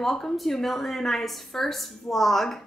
welcome to Milton and I's first vlog,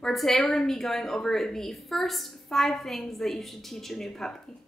where today we're going to be going over the first five things that you should teach your new puppy.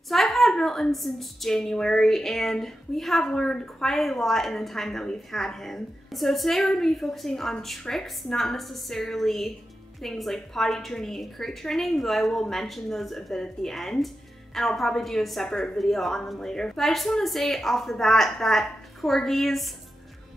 So I've had Milton since January, and we have learned quite a lot in the time that we've had him. So today we're going to be focusing on tricks, not necessarily things like potty training and crate training, though I will mention those a bit at the end, and I'll probably do a separate video on them later. But I just want to say off the bat that corgis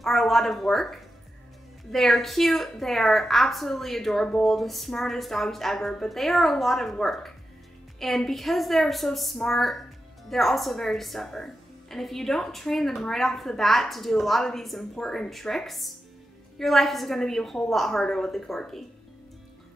are a lot of work. They're cute, they are absolutely adorable, the smartest dogs ever, but they are a lot of work. And because they're so smart, they're also very stubborn. And if you don't train them right off the bat to do a lot of these important tricks, your life is gonna be a whole lot harder with the Corgi.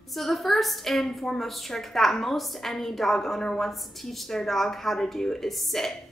So the first and foremost trick that most any dog owner wants to teach their dog how to do is sit.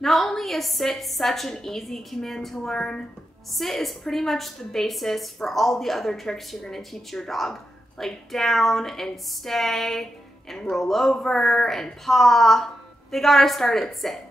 Not only is sit such an easy command to learn, Sit is pretty much the basis for all the other tricks you're gonna teach your dog, like down and stay and roll over and paw. They gotta start at sit.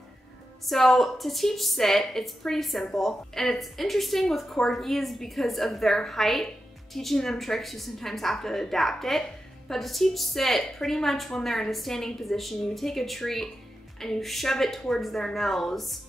So to teach sit, it's pretty simple. And it's interesting with corgis because of their height. Teaching them tricks, you sometimes have to adapt it. But to teach sit, pretty much when they're in a standing position, you take a treat and you shove it towards their nose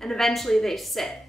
and eventually they sit.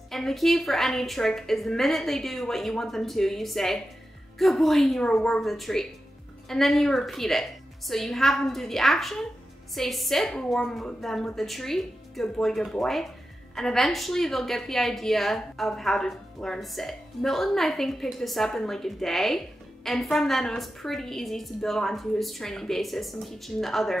And the key for any trick is the minute they do what you want them to, you say, good boy, and you reward with a treat. And then you repeat it. So you have them do the action, say sit, reward them with a treat, good boy, good boy. And eventually they'll get the idea of how to learn sit. Milton, I think, picked this up in like a day. And from then it was pretty easy to build onto his training basis and teach him the other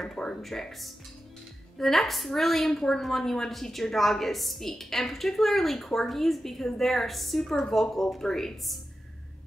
important tricks. The next really important one you want to teach your dog is speak, and particularly corgis because they are super vocal breeds.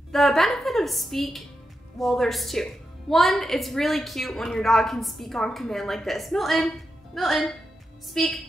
The benefit of speak, well, there's two. One, it's really cute when your dog can speak on command like this. Milton, Milton, speak,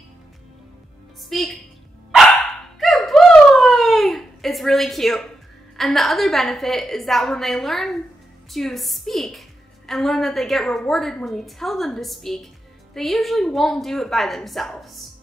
speak. Good boy! It's really cute. And the other benefit is that when they learn to speak and learn that they get rewarded when you tell them to speak, they usually won't do it by themselves.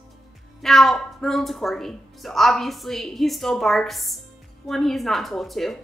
Now, Milton's a corgi, so obviously he still barks when he's not told to.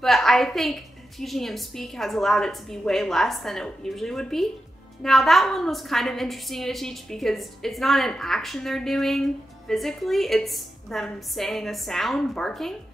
But I think teaching him speak has allowed it to be way less than it usually would be. Now that one was kind of interesting to teach because it's not an action they're doing physically, it's them saying a sound, barking.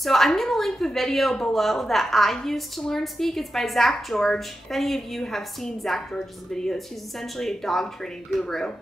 So I'm gonna link the video below that I used to learn speak. It's by Zak George. If any of you have seen Zak George's videos, he's essentially a dog training guru.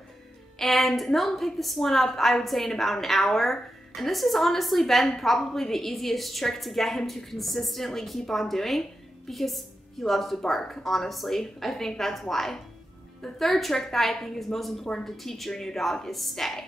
And Milton picked this one up, I would say, in about an hour. And this has honestly been probably the easiest trick to get him to consistently keep on doing because he loves to bark, honestly. I think that's why. The third trick that I think is most important to teach your new dog is stay.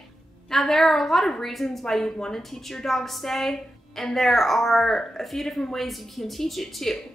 Now, there are a lot of reasons why you'd want to teach your dog stay, and there are a few different ways you can teach it too.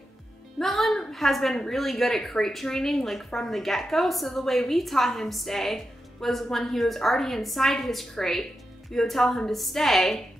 Milton has been really good at crate training like from the get-go, so the way we taught him stay was when he was already inside his crate, we would tell him to stay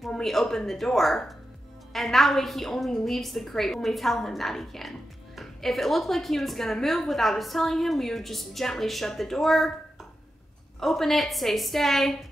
when we open the door, and that way he only leaves the crate when we tell him that he can. If it looked like he was gonna move without us telling him, we would just gently shut the door, open it, say stay,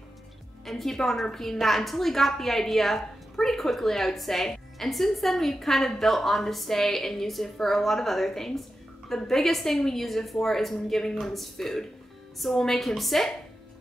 and keep on repeating that until he got the idea pretty quickly, I would say. And since then, we've kind of built on to stay and use it for a lot of other things. The biggest thing we use it for is when giving him his food. So we'll make him sit,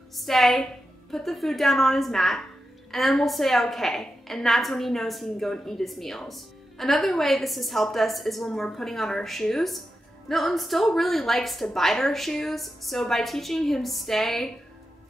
stay, put the food down on his mat, and then we'll say okay. And that's when he knows he can go and eat his meals. Another way this has helped us is when we're putting on our shoes. Milton still really likes to bite our shoes, so by teaching him stay,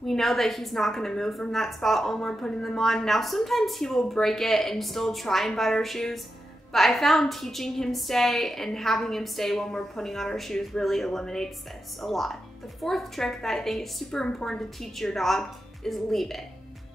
we know that he's not going to move from that spot when we're putting them on. Now, sometimes he will break it and still try and bite our shoes, but I found teaching him stay and having him stay when we're putting on our shoes really eliminates this a lot. The fourth trick that I think is super important to teach your dog is leave it.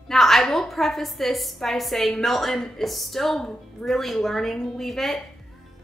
Now, I will preface this by saying Milton is still really learning leave it,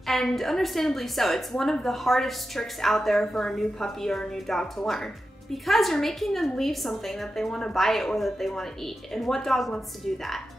and understandably so. It's one of the hardest tricks out there for a new puppy or a new dog to learn because you're making them leave something that they want to bite or that they want to eat. And what dog wants to do that?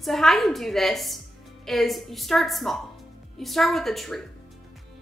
So how you do this is you start small. You start with a treat.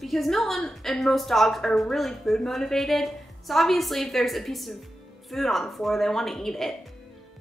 Because Milton and most dogs are really food motivated, so obviously if there's a piece of food on the floor, they want to eat it.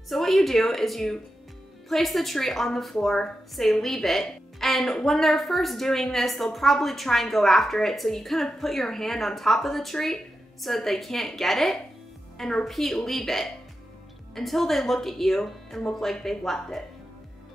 So what you do is you place the treat on the floor, say leave it, and when they're first doing this, they'll probably try and go after it. So you kind of put your hand on top of the treat so that they can't get it and repeat leave it until they look at you and look like they've left it.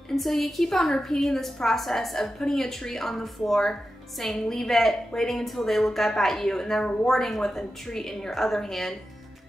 And so you keep on repeating this process of putting a treat on the floor, saying leave it, waiting until they look up at you, and then rewarding with a treat in your other hand.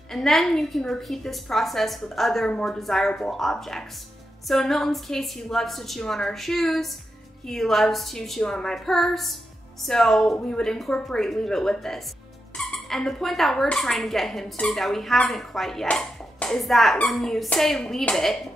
And then you can repeat this process with other more desirable objects. So in Milton's case, he loves to chew on our shoes, he loves to chew on my purse, so we would incorporate leave it with this. And the point that we're trying to get him to that we haven't quite yet is that when you say leave it,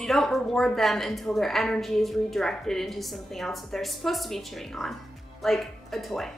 you don't reward them until their energy is redirected into something else that they're supposed to be chewing on, like a toy.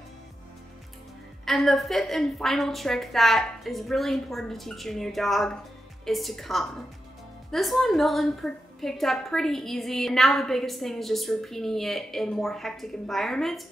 And the fifth and final trick that is really important to teach your new dog is to come. This one Milton picked up pretty easy, and now the biggest thing is just repeating it in more hectic environments.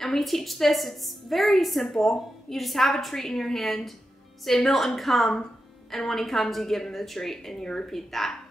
And we teach this, it's very simple. You just have a treat in your hand, say Milton come, and when he comes you give him the treat and you repeat that.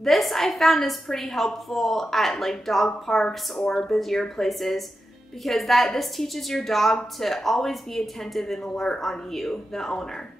This I found is pretty helpful at like dog parks or busier places because that this teaches your dog to always be attentive and alert on you, the owner.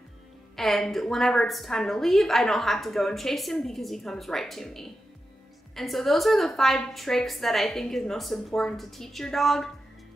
And whenever it's time to leave, I don't have to go and chase him because he comes right to me. And so those are the five tricks that I think is most important to teach your dog.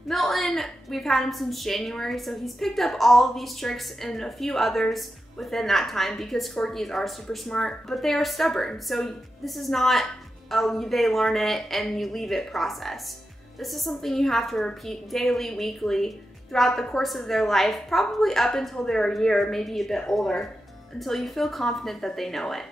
Milton, we've had him since January, so he's picked up all of these tricks and a few others within that time because corgis are super smart, but they are stubborn. So this is not a they learn it and you leave it process. This is something you have to repeat daily, weekly, throughout the course of their life, probably up until they're a year, maybe a bit older, until you feel confident that they know it.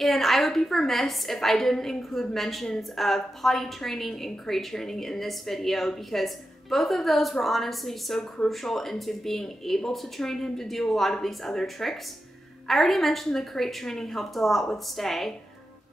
And I would be remiss if I didn't include mentions of potty training and crate training in this video because both of those were honestly so crucial into being able to train him to do a lot of these other tricks. I already mentioned the crate training helped a lot with stay,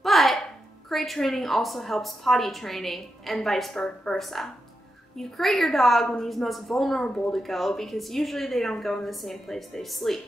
but crate training also helps potty training and vice versa. You crate your dog when he's most vulnerable to go because usually they don't go in the same place they sleep.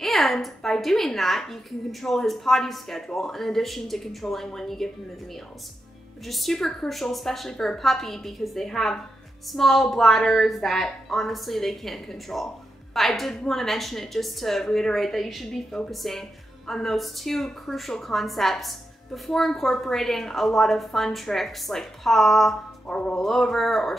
And by doing that, you can control his potty schedule in addition to controlling when you give him his meals, which is super crucial, especially for a puppy because they have small bladders that honestly they can't control. But I did want to mention it just to reiterate that you should be focusing on those two crucial concepts before incorporating a lot of fun tricks like paw or roll over or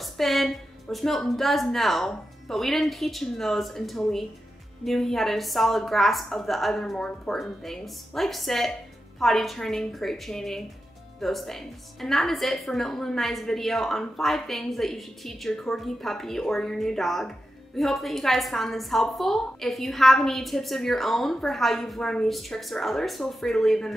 spin, which Milton does know, but we didn't teach him those until we knew he had a solid grasp of the other more important things, like sit, potty training, crate training, those things. And that is it for Milton and I's video on five things that you should teach your corgi puppy or your new dog. We hope that you guys found this helpful. If you have any tips of your own for how you've learned these tricks or others, feel free to leave them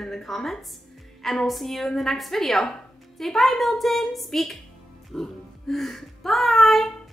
in the comments. And we'll see you in the next video. Say bye, Milton. Speak. Mm-hmm. Bye!